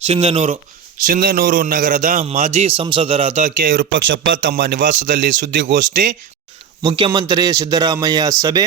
ಸಿಂಧನೂರು. ಸಿಂಧನೂರು ನಗರದ ಮಾಜಿ ಸಂಸದರಾದ ಕೆ ವಿರೂಪಾಕ್ಷಪ್ಪ ತಮ್ಮ ನಿವಾಸದಲ್ಲಿ ಸುದ್ದಿಗೋಷ್ಠಿ ಮುಖ್ಯಮಂತ್ರಿ ಸಿದ್ದರಾಮಯ್ಯ ಸಭೆ.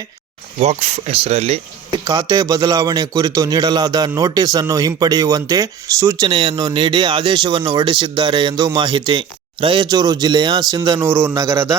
ವಕ್ಫ್ ಹೆಸರಲ್ಲಿ ಖಾತೆ ಬದಲಾವಣೆ ಕುರಿತು ನೀಡಲಾದ ನೋಟಿಸ್ ಅನ್ನು ಹಿಂಪಡೆಯುವಂತೆ ಸೂಚನೆಯನ್ನು ನೀಡಿ ಆದೇಶವನ್ನು ಹೊರಡಿಸಿದ್ದಾರೆ ಎಂದು ಮಾಹಿತಿ. ರಾಯಚೂರು ಜಿಲ್ಲೆಯ ಸಿಂಧನೂರು ನಗರದ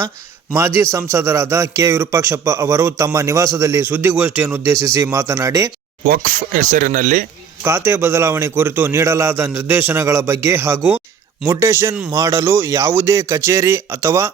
ಮಾಜಿ ಸಂಸದರಾದ ಕೆ ವಿರೂಪಾಕ್ಷಪ್ಪ ಅವರು ತಮ್ಮ ನಿವಾಸದಲ್ಲಿ ಸುದ್ದಿಗೋಷ್ಠಿಯನ್ನು ಉದ್ದೇಶಿಸಿ ಮಾತನಾಡಿ ವಕ್ಫ್ ಹೆಸರಿನಲ್ಲಿ ಖಾತೆ ಬದಲಾವಣೆ ಕುರಿತು ನೀಡಲಾದ ನಿರ್ದೇಶನಗಳ ಬಗ್ಗೆ ಹಾಗೂ ಮುಟೇಷನ್ ಮಾಡಲು ಯಾವುದೇ ಕಚೇರಿ ಅಥವಾ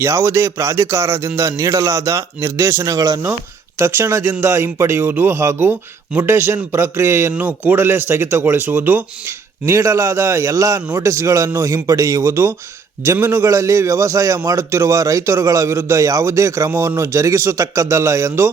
ಯಾವುದೇ ಪ್ರಾಧಿಕಾರದಿಂದ ನೀಡಲಾದ ನಿರ್ದೇಶನಗಳನ್ನು ತಕ್ಷಣದಿಂದ ಹಿಂಪಡೆಯುವುದು ಹಾಗೂ ಮುಟೇಷನ್ ಪ್ರಕ್ರಿಯೆಯನ್ನು ಕೂಡಲೇ ಸ್ಥಗಿತಗೊಳಿಸುವುದು, ನೀಡಲಾದ ಎಲ್ಲ ನೋಟಿಸ್ಗಳನ್ನು ಹಿಂಪಡೆಯುವುದು, ಜಮೀನುಗಳಲ್ಲಿ ವ್ಯವಸಾಯ ಮಾಡುತ್ತಿರುವ ರೈತರುಗಳ ವಿರುದ್ಧ ಯಾವುದೇ ಕ್ರಮವನ್ನು ಜರುಗಿಸತಕ್ಕದ್ದಲ್ಲ ಎಂದು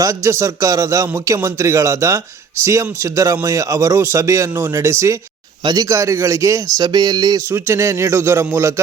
ರಾಜ್ಯ ಸರ್ಕಾರದ ಮುಖ್ಯಮಂತ್ರಿಗಳಾದ ಸಿಎಂ ಸಿದ್ದರಾಮಯ್ಯ ಅವರು ಸಭೆಯನ್ನು ನಡೆಸಿ ಅಧಿಕಾರಿಗಳಿಗೆ ಸಭೆಯಲ್ಲಿ ಸೂಚನೆ ನೀಡುವುದರ ಮೂಲಕ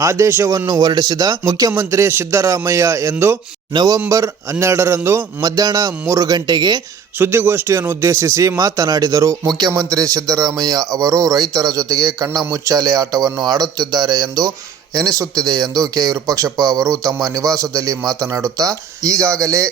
ಆದೇಶವನ್ನು ಹೊರಡಿಸಿದ ಮುಖ್ಯಮಂತ್ರಿ ಸಿದ್ದರಾಮಯ್ಯ ಎಂದು ನವೆಂಬರ್ ಹನ್ನೆರಡರಂದು ಮಧ್ಯಾಹ್ನ ಮೂರು ಗಂಟೆಗೆ ಸುದ್ದಿಗೋಷ್ಠಿಯನ್ನು ಉದ್ದೇಶಿಸಿ ಮಾತನಾಡಿದರು. ಮುಖ್ಯಮಂತ್ರಿ ಸಿದ್ದರಾಮಯ್ಯ ಅವರು ರೈತರ ಜೊತೆಗೆ ಕಣ್ಣ ಮುಚ್ಚಾಲೆ ಆಟವನ್ನು ಆಡುತ್ತಿದ್ದಾರೆ ಎಂದು ಎನಿಸುತ್ತಿದೆ ಎಂದು ಕೆ ವಿರೂಪಾಕ್ಷಪ್ಪ ಅವರು ತಮ್ಮ ನಿವಾಸದಲ್ಲಿ ಮಾತನಾಡುತ್ತಾ, ಈಗಾಗಲೇ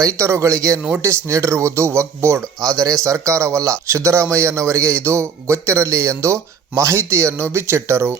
ರೈತರುಗಳಿಗೆ ನೋಟಿಸ್ ನೀಡಿರುವುದು ವಕ್ ಬೋರ್ಡ್, ಆದರೆ ಸರ್ಕಾರವಲ್ಲ. ಸಿದ್ದರಾಮಯ್ಯನವರಿಗೆ ಇದು ಗೊತ್ತಿರಲಿ ಎಂದು ಮಾಹಿತಿಯನ್ನು ಬಿಚ್ಚಿಟ್ಟರು.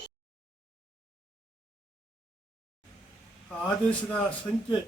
ಆದೇಶದ ಸಂಖ್ಯೆ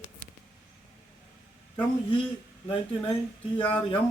M E ninety nine T R M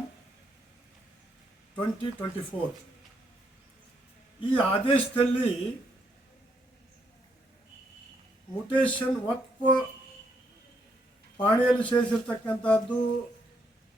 twenty twenty four. ಈ ಆದೇಶದಲ್ಲಿ ಮುಟೇಶನ್ ವಕ್ಫ್ ಪಾಣಿಯಲ್ಲಿ ಸೇರಿಸಿರ್ತಕ್ಕಂಥದ್ದು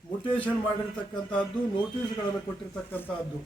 ಮುಟೇಶನ್ ಮಾಡಿರ್ತಕ್ಕಂಥದ್ದು ನೋಟಿಸ್ಗಳನ್ನು ಕೊಟ್ಟಿರ್ತಕ್ಕಂಥದ್ದು.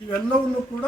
ಇವೆಲ್ಲವನ್ನು ಕೂಡ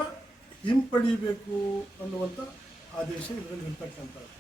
ಹಿಂಪಡಿಬೇಕು ಅನ್ನುವಂಥ ಆದೇಶ ಇದರಲ್ಲಿ ಇರ್ತಕ್ಕಂಥದ್ದು.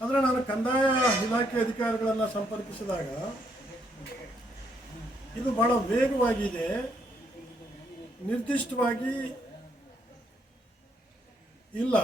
ಅಂದರೆ ನಾನು ಕಂದಾಯ ಇಲಾಖೆ ಅಧಿಕಾರಿಗಳನ್ನು ಸಂಪರ್ಕಿಸಿದಾಗ, ಇದು ಬಹಳ ವೇಗವಾಗಿದೆ. ನಿರ್ದಿಷ್ಟವಾಗಿ ಇಲ್ಲ.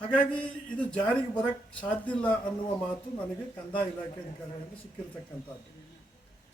ಹಾಗಾಗಿ ಇದು ಜಾರಿಗೆ ಬರಕ್ಕೆ ಸಾಧ್ಯ ಇಲ್ಲ ಅನ್ನುವ ಮಾತು ನನಗೆ ಕಂದಾಯ ಇಲಾಖೆ ಅಧಿಕಾರಿಗಳಿಂದ ಸಿಕ್ಕಿರ್ತಕ್ಕಂಥದ್ದು.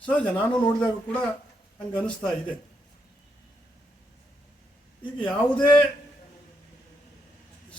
ಸಹಜ ನಾನು ನೋಡಿದಾಗ ಕೂಡ ಹಂಗೆ ಅನಿಸ್ತಾ ಇದೆ. ಈಗ ಯಾವುದೇ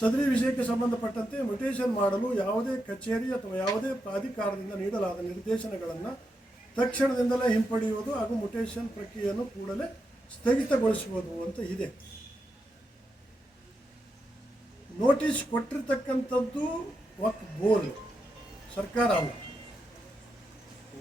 ಸದರಿ ವಿಷಯಕ್ಕೆ ಸಂಬಂಧಪಟ್ಟಂತೆ ಮ್ಯುಟೇಷನ್ ಮಾಡಲು ಯಾವುದೇ ಕಚೇರಿ ಅಥವಾ ಯಾವುದೇ ಪ್ರಾಧಿಕಾರದಿಂದ ನೀಡಲಾದ ನಿರ್ದೇಶನಗಳನ್ನು ತಕ್ಷಣದಿಂದಲೇ ಹಿಂಪಡೆಯುವುದು ಹಾಗೂ ಮುಟೇಷನ್ ಪ್ರಕ್ರಿಯೆಯನ್ನು ಕೂಡಲೇ ಸ್ಥಗಿತಗೊಳಿಸುವುದು ಅಂತ ಇದೆ. ನೋಟಿಸ್ ಕೊಟ್ಟಿರ್ತಕ್ಕಂಥದ್ದು ವಕ್ ಬೋರ್ಡ್, ಸರ್ಕಾರ ಅಲ್ಲ.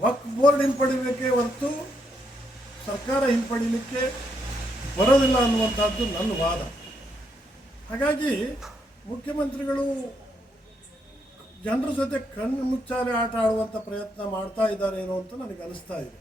ವಕ್ ಬೋರ್ಡ್ ಹಿಂಪಡಿಬೇಕೇ ಹೊರತು ಸರ್ಕಾರ ಹಿಂಪಡಿಲಿಕ್ಕೆ ಬರೋದಿಲ್ಲ ಅನ್ನುವಂಥದ್ದು ನನ್ನ ವಾದ. ಹಾಗಾಗಿ ಮುಖ್ಯಮಂತ್ರಿಗಳು ಜನರ ಜೊತೆ ಕಣ್ಣು ಮುಚ್ಚಾಲೆ ಆಟ ಆಡುವಂಥ ಪ್ರಯತ್ನ ಮಾಡ್ತಾ ಇದ್ದಾರೆ ಏನೋ ಅಂತ ನನಗೆ ಅನಿಸ್ತಾ ಇದೆ.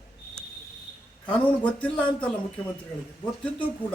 ಕಾನೂನು ಗೊತ್ತಿಲ್ಲ ಅಂತಲ್ಲ ಮುಖ್ಯಮಂತ್ರಿಗಳಿಗೆ. ಗೊತ್ತಿದ್ದು ಕೂಡ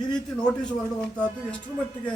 ಈ ರೀತಿ ನೋಟಿಸ್ ಹೊರಡುವಂಥದ್ದು ಎಷ್ಟರ ಮಟ್ಟಿಗೆ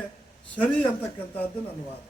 ಸರಿ ಅಂತಕ್ಕಂಥದ್ದು ನನ್ನ ವಾದ.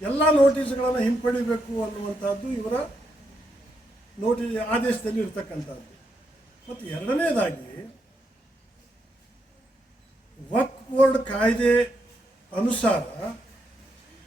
ಎಲ್ಲ ನೋಟಿಸ್ಗಳನ್ನು ಹಿಂಪಡಿಬೇಕು ಅನ್ನುವಂಥದ್ದು ಇವರ ನೋಟಿ, ಆದೇಶದಲ್ಲಿ ಇರತಕ್ಕಂಥದ್ದು. ಮತ್ತು ಎರಡನೇದಾಗಿ ವಕ್ ಬೋರ್ಡ್ ಕಾಯ್ದೆ ಅನುಸಾರ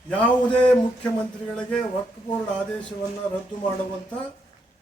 ಯಾವುದೇ ಮುಖ್ಯಮಂತ್ರಿಗಳಿಗೆ ವಕ್ ಬೋರ್ಡ್ ಆದೇಶವನ್ನು ರದ್ದು ಮಾಡುವಂಥ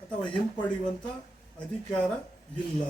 ಅಥವಾ ಹಿಂಪಡೆಯುವಂಥ ಅಧಿಕಾರ ಇಲ್ಲ.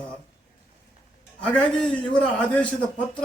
ಹಾಗಾಗಿ ಇವರ ಆದೇಶದ ಪತ್ರ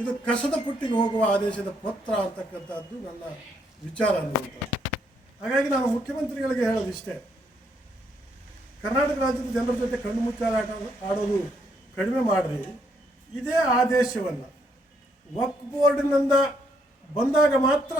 ಇದು ಕಸದ ಪುಟ್ಟಿಗೆ ಹೋಗುವ ಆದೇಶದ ಪತ್ರ ಅಂತಕ್ಕಂಥದ್ದು ನನ್ನ ವಿಚಾರ ಅನ್ನುವಂಥದ್ದು. ಹಾಗಾಗಿ ನಾನು ಮುಖ್ಯಮಂತ್ರಿಗಳಿಗೆ ಹೇಳೋದಿಷ್ಟೇ ಕರ್ನಾಟಕ ರಾಜ್ಯದ ಜನರ ಜೊತೆ ಕಣ್ಣು ಮುಚ್ಚಾಲೆ ಆಡೋದು ಕಡಿಮೆ ಮಾಡಿರಿ. ಇದೇ ಆದೇಶವನ್ನು ವಕ್ ಬೋರ್ಡಿನಿಂದ ಬಂದಾಗ ಮಾತ್ರ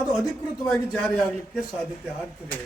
ಅದು ಅಧಿಕೃತವಾಗಿ ಜಾರಿಯಾಗಲಿಕ್ಕೆ ಸಾಧ್ಯತೆ ಆಗ್ತದೆ.